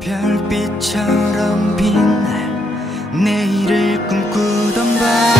별빛처럼 빛날 내일을 꿈꾸던 밤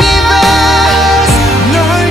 universe 널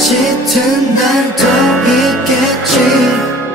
짙은 날도 있겠지.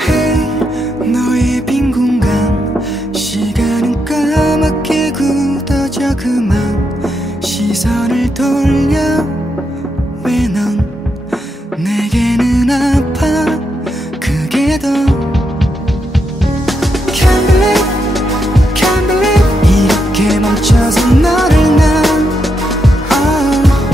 Hey, 너의 빈 공간. 시간은 까맣게 굳어져 그만. 시선을 돌려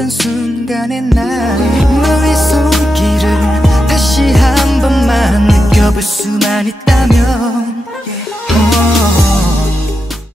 그려보던 순간의 날 너의 손길을 다시 한 번만 느껴볼 수만 있다